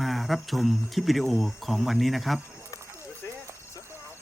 มารับชมคลิปวิดีโอของวันนี้นะครับ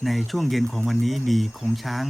ในช่วงเย็นของวันนี้มีของช้าง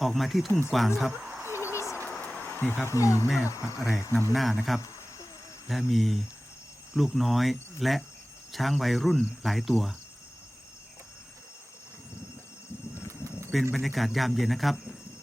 ออกมาที่ทุ่งกวางครับ นี่ครับมีแม่ปะแรกนำหน้านะครับ และมีลูกน้อยและช้างวัยรุ่นหลายตัว เป็นบรรยากาศยามเย็นนะครับ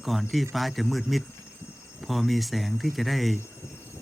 ก่อนที่ฟ้าจะมืดมิด พอมีแสงที่จะได้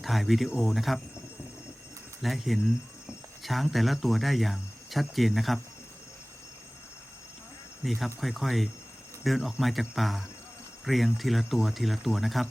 ถ่ายวิดีโอนะครับ และเห็น ช้างแต่ละตัวได้อย่างชัดเจนนะครับ นี่ครับค่อยๆเดินออกมาจากป่า เรียงทีละตัวทีละตัวนะครับ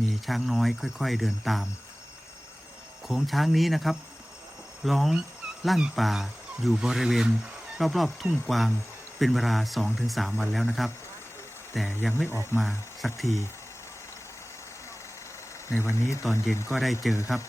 มีช้างน้อยค่อย ๆ เดินตามโขงช้างนี้นะครับร้องลั่นป่าอยู่บริเวณ รอบๆทุ่งกวางเป็นเวลา 2-3 วันแล้วนะครับ แต่ยังไม่ออกมาสักที ในวันนี้ตอนเย็นก็ได้เจอครับ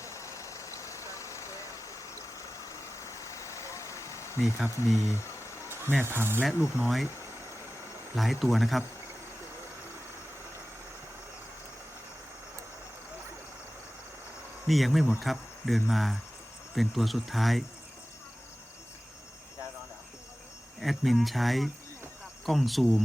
นี่ครับมีแม่พังและลูกน้อย หลายตัวนะครับ นี่ยังไม่หมดครับเดินมาเป็นตัวสุดท้าย แอดมินใช้กล้องซูม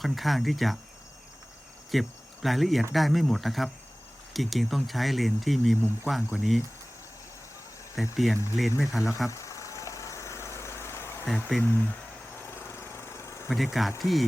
ค่อนข้างที่จะเก็บรายละเอียดได้ไม่หมดนะครับ จริงๆ ต้องใช้เลนที่มีมุมกว้างกว่านี้ แต่เปลี่ยนเลนไม่ทันแล้วครับ แต่เป็นบรรยากาศที่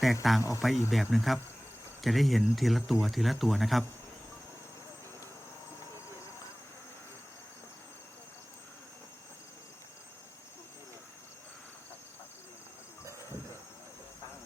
แตกต่างออกไปอีกแบบหนึ่งครับ จะได้เห็นทีละตัวทีละตัวนะครับ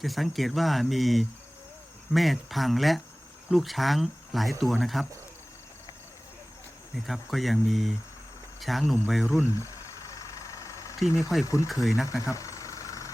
จะสังเกตว่ามีแม่พังและลูกช้างหลายตัวนะครับ นี่ครับ ก็ยังมีช้างหนุ่มวัยรุ่น ที่ไม่ค่อยคุ้นเคยนักนะครับ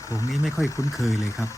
โขงนี้ไม่ค่อยคุ้นเคยเลยครับ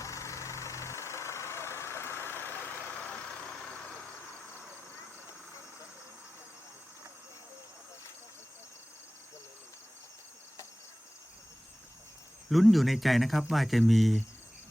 ลุ้นอยู่ในใจนะครับว่าจะมี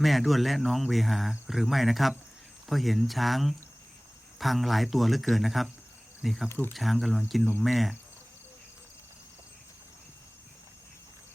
แม่ด้วนและน้องเวหาหรือไม่นะครับ เพราะเห็นช้างพังหลายตัวเหลือเกินนะครับ นี่ครับลูกช้างกำลังกินนมแม่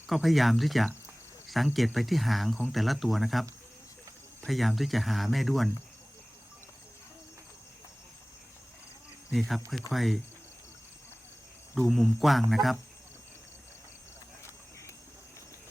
ก็พยายามที่จะสังเกตไปที่หางของแต่ละตัวนะครับ พยายามที่จะหาแม่ด้วน นี่ครับค่อยๆ ดูมุมกว้างนะครับ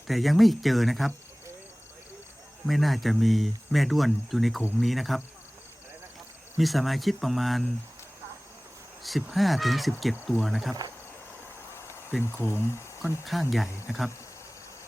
แต่ยังไม่เจอนะครับ ไม่น่าจะมีแม่ด้วนอยู่ในโขงนี้นะครับ มีสมาชิกประมาณ 15ถึง17 ตัวนะครับ เป็นโขงค่อนข้างใหญ่นะครับ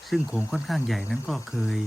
ซึ่งโขงค่อนข้างใหญ่นั้นก็เคย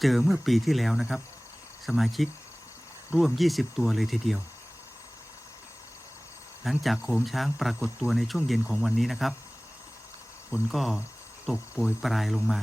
เจอเมื่อปีที่แล้วนะครับ สมาชิกร่วม 20 ตัวเลยทีเดียว หลังจากโขงช้างปรากฏตัวในช่วงเย็นของวันนี้นะครับฝนก็ตกโปรยปลายลงมา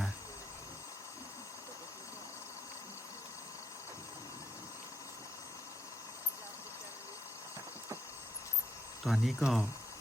ตอนนี้ก็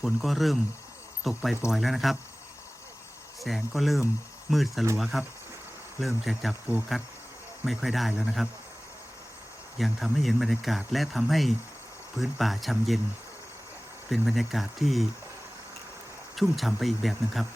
ฝนก็เริ่มตกปล่อยๆแล้วนะครับ แสงก็เริ่มมืดสลัวครับ เริ่มจะจับโฟกัสไม่ค่อยได้แล้วนะครับ ยังทำให้เห็นบรรยากาศและทำให้พื้นป่าช่ำเย็น เป็นบรรยากาศที่ชุ่มฉ่ำไปอีกแบบหนึ่งครับ